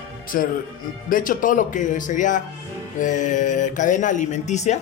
De hecho, todo lo que sería eh, cadena alimenticia,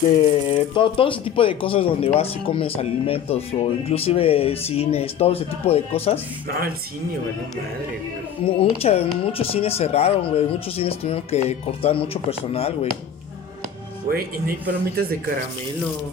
de todo, todo ese tipo de cosas donde vas y comes alimentos o inclusive cines, todo ese tipo de cosas, No, el cine, güey, no madre, güey. muchas, muchos cines cerraron, güey. Muchos cines tuvieron que cortar mucho personal, güey. Güey, y no hay palomitas de caramelo.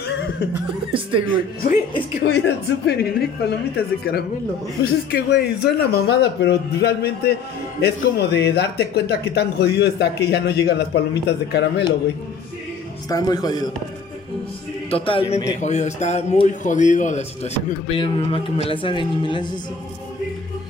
Este, güey. Güey, es que voy al súper y no hay palomitas de caramelo. Pues es que, güey, suena mamada, pero realmente es como de darte cuenta que tan jodido está que ya no llegan las palomitas de caramelo, güey. Está muy jodido. Totalmente jodido. Está muy jodido la situación. Tengo que pedir a mi mamá que me las hagan y me las hace.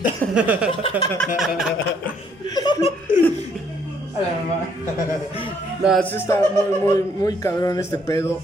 a la mamá. No, sí está muy, muy, muy cabrón este pedo.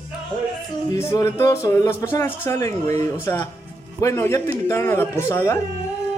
Y sobre todo sobre las personas que salen, güey. O sea, bueno, ya te invitaron a la posada.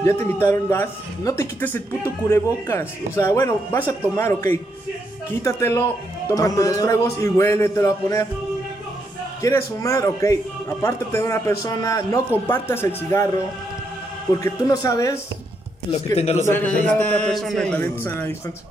Ya te invitaron, vas. No te quites el puto cubrebocas. O sea, bueno, vas a tomar, ok. Quítatelo, tómate los tragos y vuélvetelo a poner. ¿Quieres fumar? Ok. Apártate de una persona. No compartas el cigarro. Porque tú no sabes Lo que tenga los ojos la persona distancia.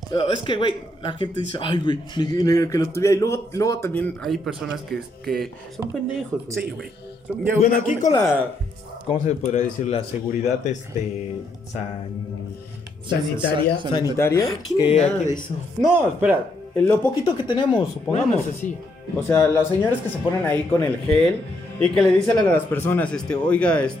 Es que, güey, la gente dice, ay, güey, ni, ni que lo tuviera. Y luego, luego también hay personas que, que Son pendejos, güey. sí, güey. Bueno, Una- aquí una- con la. ¿Cómo se podría decir? La seguridad este. San... Sanitaria. San- sanitaria. Aquí no hay que nada aquí- de eso. No, espera. Lo poquito que tenemos, supongamos. Bueno, eso sí. O sea, los señores que se ponen ahí con el gel y que le dicen a las personas, este, oiga, este,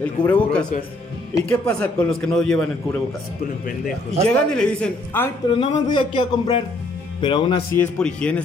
el cubrebocas. Cubrebocas. ¿Y qué pasa con los que no llevan el cubrebocas? Ponen pendejos. Y llegan y le dicen, ay, pero nada más voy aquí a comprar. Pero aún así es por higiene.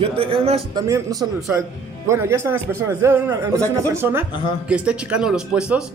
Yo te- además, también, no solo, o sea, bueno, ya están las personas. Debe haber una, al menos sea, que una son- persona Ajá. que esté checando los puestos.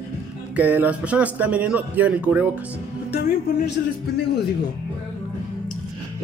Que las personas que están vendiendo lleven el cubrebocas. También ponérseles pendejos, digo.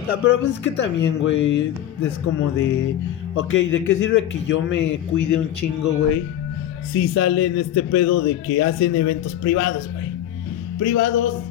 Ah, pero pues es que también, güey, es como de... Ok, ¿de qué sirve que yo me cuide un chingo, güey? Si sale en este pedo de que hacen eventos privados, güey. Privados,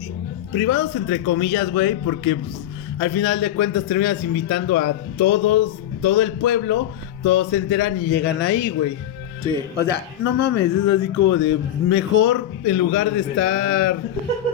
privados entre comillas, güey, porque pues, al final de cuentas terminas invitando a todos, todo el pueblo, todos se enteran y llegan ahí, güey. Sí. O sea, no mames, es así como de mejor en lugar de estar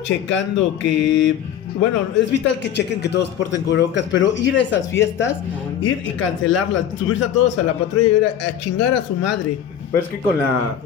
checando que. Bueno, es vital que chequen que todos porten cubrebocas, pero ir a esas fiestas, ir y cancelarlas, subirse a todos a la patrulla y ir a, a chingar a su madre. Pero es que con la.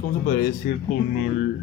¿Cómo se podría decir? Con el.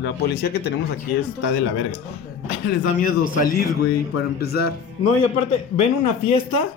La policía que tenemos aquí está de la verga. Les da miedo salir, güey, para empezar. No, y aparte, ven una fiesta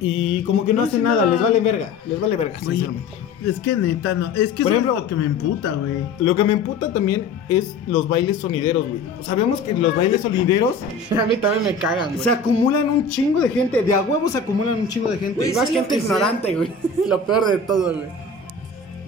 y como que no, No hacen nada, nada. les vale verga. Les vale verga, sinceramente. es que neta, no. Es que Por eso ejemplo- es lo que me emputa, güey. Lo que me emputa también es los bailes sonideros, güey. Sabemos que los bailes sonideros A mí también me cagan, güey. se acumulan un chingo de gente. De a huevos se acumulan un chingo de gente. y más gente ignorante, güey. Lo peor de todo, güey.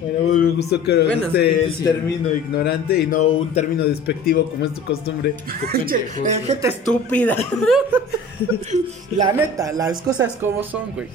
Bueno, me gustó que Bueno, el sí. término ignorante y no un término despectivo como es tu costumbre. Eh, gente estúpida. La neta, las cosas como son, güey.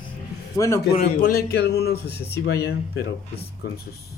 Bueno, pon- sí, ponle que algunos pues así vayan, pero pues con sus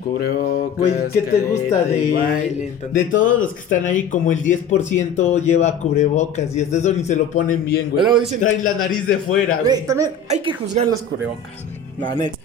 cubrebocas. Güey, ¿qué te careta gusta de, de todos los que están ahí? Como el 10% lleva cubrebocas y hasta eso ni se lo ponen bien, güey. Luego dicen- Traen la nariz de fuera, Güey, güey. también hay que juzgar los cubrebocas, güey. La neta.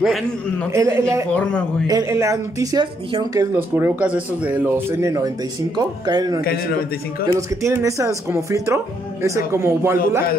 Güey, no en- tiene en ni la- forma, güey. En, en las noticias dijeron que es los cubrebocas esos de los N95, KN95, KN95. de los que tienen esas como filtro, ese como válvula.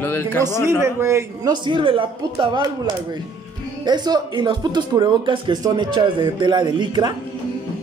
Lo del Que no sirve, ¿no? güey. No sirve la puta válvula, güey. Eso y los putos cubrebocas que son hechas de tela de licra.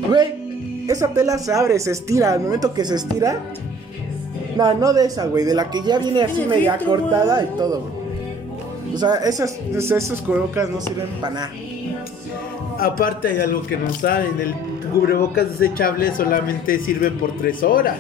Güey, esa tela se abre, se estira. Al momento que se estira. No, no de esa, güey. De la que ya viene así media cortada y todo, güey. O sea, esas, esos cubrebocas no sirven para nada. Aparte hay algo que no saben, el cubrebocas desechable solamente sirve por 3 horas.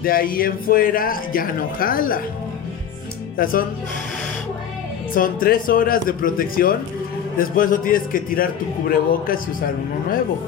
De ahí en fuera ya no jala. O sea, son, son 3 horas de protección. Después no tienes que tirar tu cubrebocas y usar uno nuevo.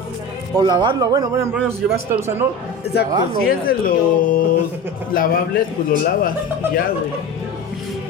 O lavarlo, bueno, bueno, bueno, si vas a estar usando. Exacto, lavarlo, si es de los lavables, pues lo lavas y ya, güey.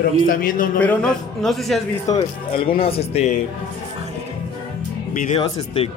Pero pues también no, no pero no, sé si has visto algunos este videos este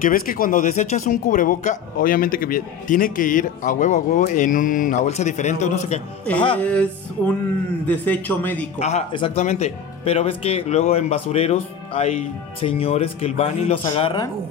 que ves que cuando desechas un cubreboca, obviamente que tiene que ir a huevo a huevo en una bolsa diferente o no sé qué. Ajá. Es un desecho médico. Ajá, exactamente. Pero ves que luego en basureros hay señores que van y los agarran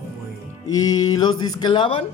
y los disquelaban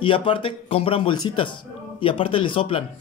y aparte compran bolsitas y aparte le soplan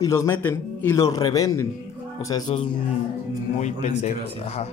y los meten y los revenden. O sea, eso es muy pendejo. Ajá.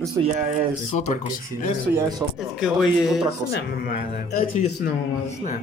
Esto ya es otra cosa. si no- Esto ya es otra, Es que, güey, otra es cosa. una mamada, güey. Eso ya es una mamada. Es una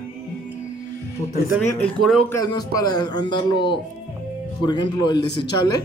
puta Y también mamada. el cubrebocas no es para andarlo, por ejemplo, el desechable,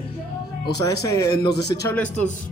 O sea, ese, los desechables estos,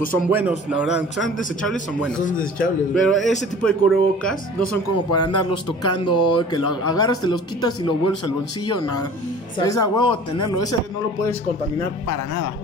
pues son buenos, la verdad. Aunque sean desechables, son buenos. Son desechables, güey. Pero ese tipo de cubrebocas no son como para andarlos tocando, que lo agarras, te los quitas y lo vuelves al bolsillo, nada. Es a huevo tenerlo, ese no lo puedes contaminar para nada.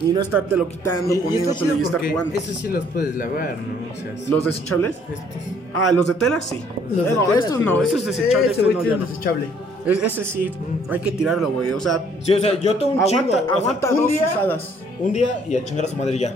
Y no estártelo quitando, Y, poniéndotelo y estar jugando. esos sí los puedes lavar, ¿no? O sea, ¿Los desechables? estos. Ah, los de tela sí. Los de no, tela, estos sí, no, estos desechables. Ese no, ya no. desechable. Es- ese sí, hay que tirarlo, güey. O sea, Sí, o sea, yo tengo un aguanta, chingo. o sea, aguanta un dos día, usadas. Un día y a chingar a su madre ya.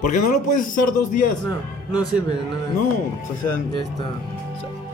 Porque no lo puedes usar dos días. No, no sirve de nada. No, o sea, Ya está.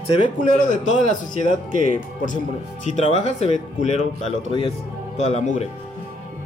se ve culero de toda la sociedad que, por ejemplo, si trabajas se ve culero, al otro día es toda la mugre.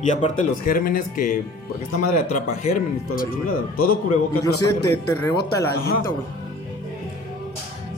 Y aparte los gérmenes que, porque esta madre atrapa gérmenes, toda la chingada. Todo cubrebocas Inclusive te, te rebota el aliento, güey.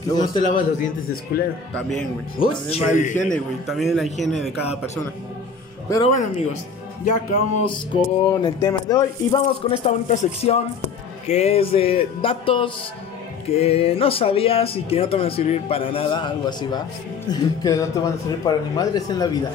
Si no te lavas los dientes es culero. También, güey. También la higiene, güey. También la higiene de cada persona. Pero bueno, amigos, ya acabamos con el tema de hoy. Y vamos con esta bonita sección que es de datos que no sabías y que no te van a servir para nada. Algo así va. que no te van a servir para ni madres en la vida.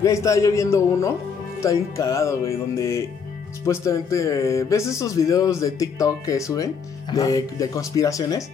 Güey, estaba yo viendo uno. Está bien cagado, güey. Donde supuestamente. ¿Ves esos videos de TikTok que suben? De, de conspiraciones.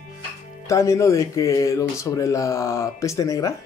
Estaba viendo de que lo- sobre la peste negra.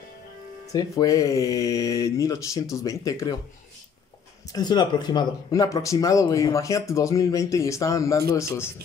Sí. Fue en 1820, creo. Es un aproximado. Un aproximado, güey. Imagínate 2020 y estaban dando esos,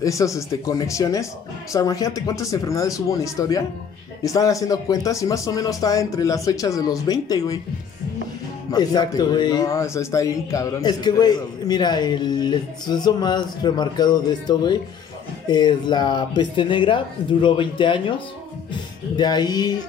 esas este, conexiones. O sea, imagínate cuántas enfermedades hubo en la historia. Y estaban haciendo cuentas y más o menos está entre las fechas de los 20, güey. Exacto, güey. No, o sea, está bien cabrón. Es que, güey, mira, el suceso más remarcado de esto, güey, es la peste negra. Duró 20 años. De ahí,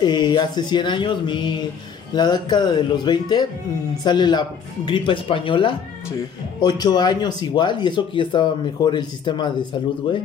eh, hace 100 años, mi, la década de los 20, mm, sale la gripe española. Sí. 8 años igual, y eso que ya estaba mejor el sistema de salud, güey.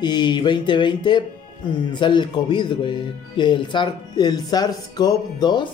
Y 2020 mm, sale el COVID, güey. El, SAR, el SARS-CoV-2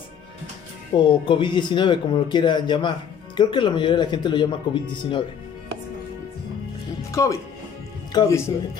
o COVID-19, como lo quieran llamar. Creo que la mayoría de la gente lo llama COVID-19. COVID. COVID. 19.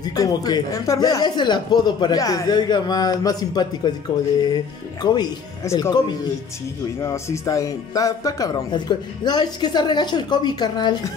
Así como que. Enfer- enfermedad. Ya, es el apodo para Ya. que se oiga más, más simpático, así como de. COVID. Es el COVID. COVID. Sí, güey. No, sí está. Está, está cabrón. Así como, no, es que está regacho el COVID, carnal.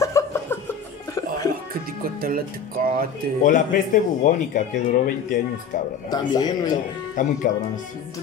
tecote. O la peste bubónica que duró 20 años, cabrón. También, güey. Está muy cabrón.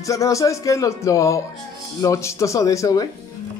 Pero ¿sabes qué es lo, lo, lo chistoso de eso, güey?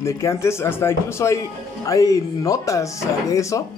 De que antes, hasta incluso hay, hay notas de eso.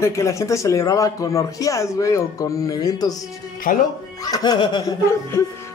De que la gente celebraba con orgías, güey, o con eventos. ¿Jalo? ¿Se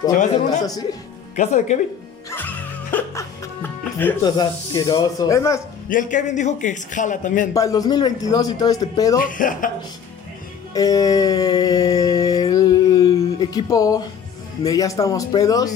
va a hacer una? así. ¿Casa de Kevin? Putos asquerosos. Es más, Y el Kevin dijo que jala también. para el 2022 y todo este pedo, eh, el equipo de Ya Estamos Pedos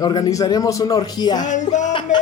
organizaremos una orgía ¡Sálvame!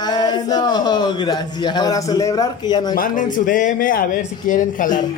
Ay, no, gracias. para celebrar que ya no hay Manden COVID. su DM a ver si quieren jalar.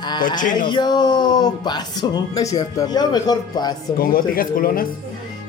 Ah, Ay, cochinos. yo paso. No es cierto, Yo amigo. mejor paso. ¿Con Muchas góticas gracias. culonas?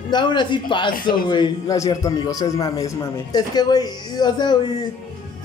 No, aún así paso, güey. No es cierto, amigos, es mame, es mame. Es que, güey, o sea, güey,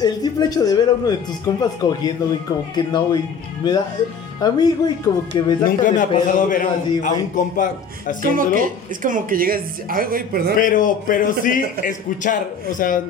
el simple hecho de ver a uno de tus compas cogiendo, güey, como que no, güey, me da... A mí, güey, como que me saca Nunca de me ha pedo, pasado ver a así, un, a güey. un compa como, haciéndolo. que, es como que llegas y dices, ay, güey, perdón. Pero, pero sí escuchar, o sea,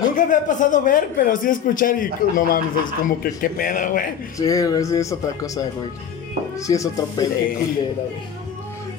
nunca me ha pasado ver, pero sí escuchar y no mames, es como que qué pedo, güey. Sí, güey, sí es otra cosa, güey. Sí es otro pedo. Qué culera, güey.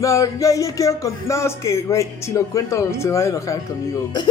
No, güey, yo quiero con... No, es que, güey, si lo cuento se va a enojar conmigo. güey.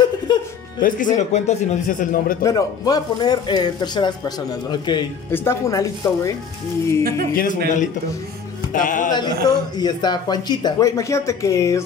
Pero es que si lo cuentas y no dices el nombre, todo. Bueno, voy a poner eh, terceras personas, ¿no? Ok. Está Funalito, güey. Y... ¿quién es Funalito? Está Ah, Funalito y está Juanchita. Güey, imagínate que...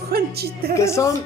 Que son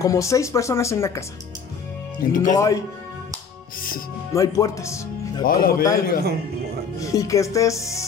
como seis personas en una casa. ¿En tu no casa? hay... No hay puertas. A la como tal. verga. Y que estés...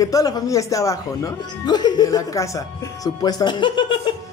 Que toda la familia esté abajo, ¿no? De la casa, supuestamente.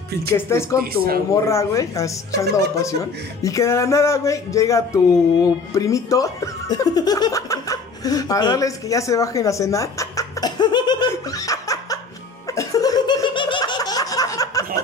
Y que estés con tu morra, güey, echando pasión. Y que de la nada, güey, llega tu primito a darles que ya se bajen a cenar.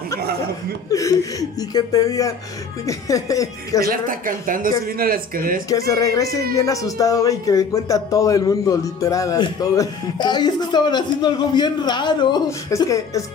y que te digan que, Él está cantando, que- subiendo las escaleras. que se regrese bien asustado, güey, y que le cuenta a todo el mundo, literal, a todo Ay, es que estaban haciendo algo bien raro. Es que es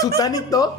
Sutanito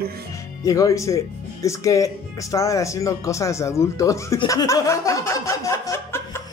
llegó y dice, Es que estaban haciendo cosas de adultos.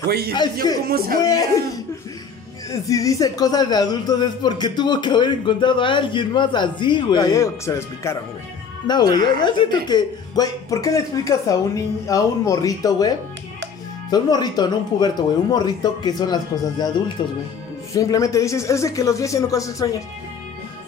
Güey, yo que, cómo sabía. güey, Si dice cosas de adultos es porque tuvo que haber encontrado a alguien más así, No, güey. yo digo que se lo explicaron, güey. No, güey, yo, yo siento que, güey, ¿por qué le explicas a un a un morrito, güey? O sea, un morrito, no un puberto, güey, un morrito que son las cosas de adultos, güey. Simplemente dices, es de que los vi haciendo cosas extrañas.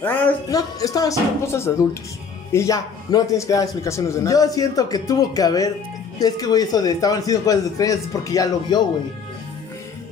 Ah, no, estaba haciendo cosas de adultos. Y ya, no tienes que dar explicaciones de nada. Yo siento que tuvo que haber, es que, güey, eso de estaban haciendo cosas extrañas es porque ya lo vio, güey.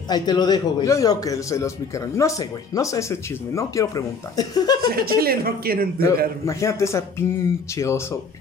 Ahí te lo dejo, güey. Yo digo que se lo explicaron. No sé, güey. No sé ese chisme. No quiero preguntar. O sea, Chile no quiero Pero enterarme. imagínate esa pinche oso.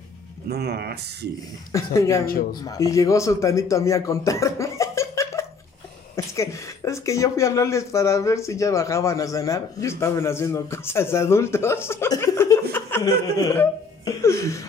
No más, sí. Pinche oso. y llegó Sultanito a mí a contarme. es que, es que yo fui a hablarles para ver si ya bajaban a cenar. Y estaban haciendo cosas adultos.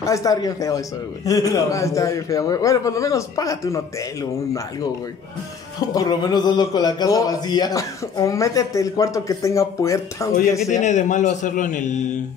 Va a estar bien feo eso, güey. Va a estar bien feo, güey. Bueno, por lo menos págate un hotel o un algo, güey. Por lo menos hazlo con la casa O- vacía. O métete el cuarto que tenga puerta. Oye, ¿qué sea. tiene de malo hacerlo en el.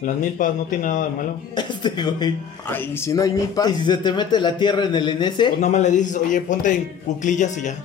las milpas? No tiene nada de malo. Este, güey. Ay, si no hay milpa. Y si se te mete la tierra en el NS, Pues nada más le dices, oye, ponte en cuclillas y ya.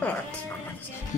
Ah, Y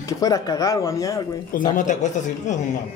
que fuera a cagar o a miar, güey. Pues nada más te acuestas y. No, no.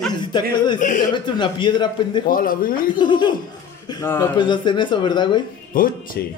y si te acuerdas de si te mete una piedra, pendejo. Hola, baby. No, No pensaste en eso, ¿verdad, güey? Puchi.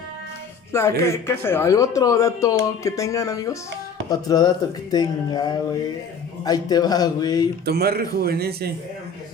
Ah, qué, qué feo. ¿Hay otro dato que tengan, amigos? Otro dato que tenga, güey. Ahí te va, güey. Tomar rejuvenece.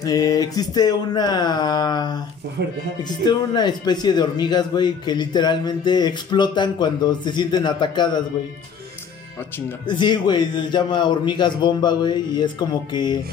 Eh, existe una. Existe una especie de hormigas, güey, que literalmente explotan cuando se sienten atacadas, güey. Oh, chinga. Sí, güey, se les llama hormigas bomba, güey, y es como que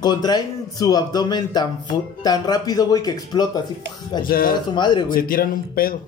contraen su abdomen tan fu- tan rápido, güey, que explota así a O chingar sea, a su madre, Se güey. tiran un pedo.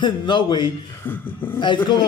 no, güey. Ah, Es como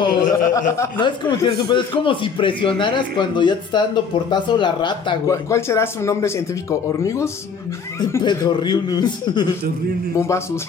no es como tirar su pedo, es como si presionaras cuando ya te está dando portazo la rata, güey. ¿Cuál, cuál será su nombre científico? ¿Hormigos? Pedorriunus. Bombazus.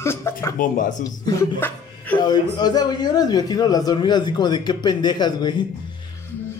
Bombazos. O sea, güey, yo ahora me imagino las hormigas así como de qué pendejas, güey.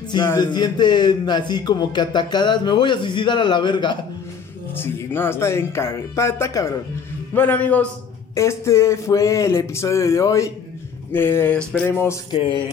Si se no. sienten así como que atacadas, me voy a suicidar a la verga. sí, no, está bien cabrón. Está, está cabrón. Bueno, amigos, este fue el episodio de hoy. Eh, esperemos que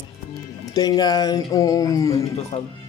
tengan un,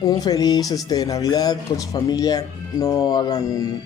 un feliz este, Navidad con su familia. No hagan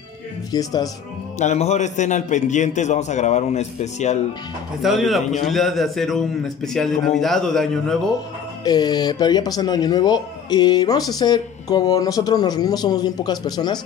fiestas. A lo mejor estén al pendientes, vamos a grabar un especial. Está viendo la posibilidad de hacer un especial de Como- Navidad o de Año Nuevo. Eh, pero ya pasando año nuevo. Y vamos a hacer, como nosotros nos reunimos, somos bien pocas personas.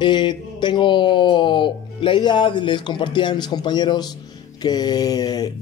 eh, tengo la idea, de les compartí a mis compañeros que,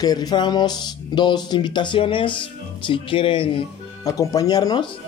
que rifáramos dos invitaciones. Si quieren acompañarnos,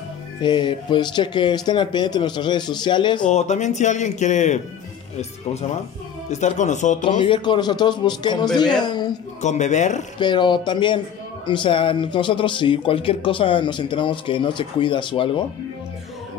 eh, pues cheque, estén al pendiente de nuestras redes sociales. O también si alguien quiere, este, ¿cómo se llama? Estar con nosotros, Convivir con nosotros, busquemos, Con beber. digan. con beber. Pero también, o sea, nosotros si cualquier cosa nos enteramos que no te cuidas o algo,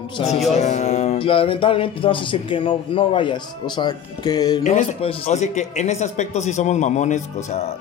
o sea, Sí, o sea- lamentablemente te vas a decir que no, no vayas, o sea, que no se puede o sea que en ese aspecto sí somos mamones, o sea,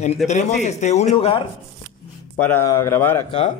en- tenemos sí. este un lugar para grabar acá.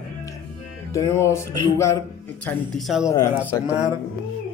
Tenemos lugar sanitizado Ah, para tomar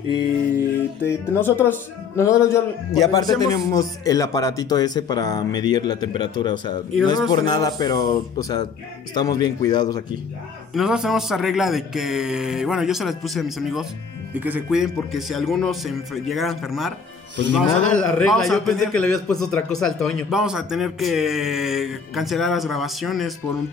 y te- te- nosotros, nosotros ya Y aparte tenemos el aparatito ese para medir la temperatura, o sea, Y no es por tenemos- nada, pero, o sea, estamos bien cuidados aquí. Nosotros tenemos esa regla de que, bueno, yo se las puse a mis amigos, de que se cuiden porque si algunos se llegaran a enfermar, Pues ni vamos a- Nada la regla, yo pensé tener- que le habías puesto otra cosa al Toño. Vamos a tener que cancelar las grabaciones por un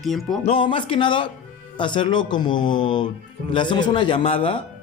tiempo. No, más que nada, hacerlo como. Le hacemos una llamada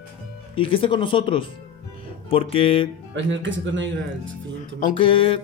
y que esté con nosotros. Porque, Al final que se conecta el suficiente. aunque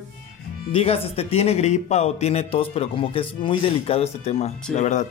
digas, este, tiene gripa o tiene tos, pero como que es muy delicado este tema, Sí. la verdad.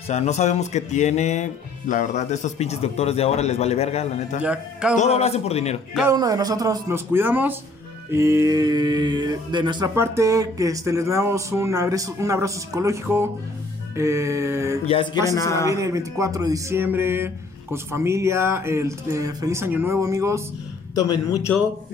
O sea, no sabemos qué tiene. La verdad, estos pinches doctores de ahora les vale verga, la neta. Ya, cada Todo uno- lo hacen por dinero. Cada uno de nosotros nos cuidamos y de nuestra parte que este, les damos un abrazo, un abrazo psicológico. Eh, Ya, si quieren a- bien el 24 de diciembre con su familia. El, eh, feliz año nuevo, amigos. Tomen mucho.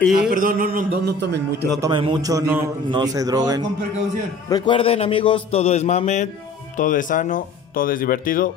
Y Ah, perdón, no, no, no, no tomen mucho. no tomen mucho, no, no se droguen. Con precaución. Recuerden amigos, todo es mame, todo es sano, todo es divertido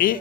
y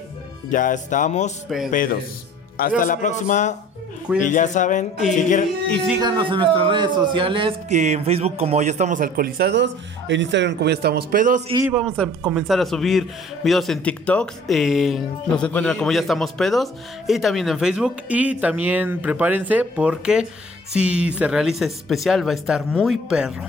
ya estamos Pedos. pedos. Hasta la próxima. Cuídense. Y ya saben, Y, si quieren. y síganos en nuestras redes sociales, en Facebook como ya estamos alcoholizados, en Instagram como ya estamos pedos y vamos a comenzar a subir videos en TikTok, eh, nos encuentran como ya estamos pedos y también en Facebook y también prepárense porque si se realiza especial va a estar muy perro.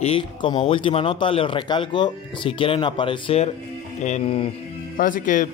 Y como última nota, les recalco, si quieren aparecer en... Así que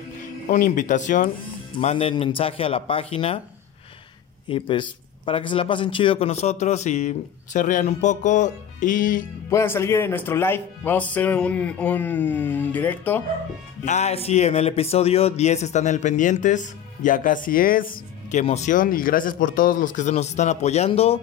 una invitación, manden mensaje a la página y pues para que se la pasen chido con nosotros y se rían un poco y... Pueden salir en nuestro live. Vamos a hacer un, un directo. Ah, sí, en el episodio 10 están en el pendientes, ya casi es, qué emoción y gracias por todos los que se nos están apoyando,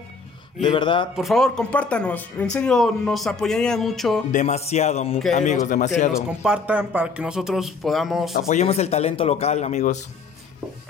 de Y, verdad, Por favor, compártanos. En serio, nos apoyarían mucho. demasiado, amigos, nos- demasiado. Que nos compartan para que nosotros podamos. Apoyemos este, el talento local, amigos.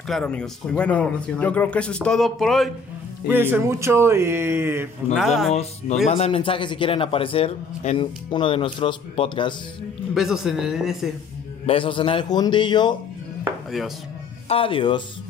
Claro, amigos. Y bueno, yo creo que eso es todo por hoy. Cuídense mucho y. pues, Nos nada, vemos, nos cuídense. mandan mensajes si quieren aparecer en uno de nuestros podcasts. Besos en el NS. Besos en el jundillo. Adiós. Adiós.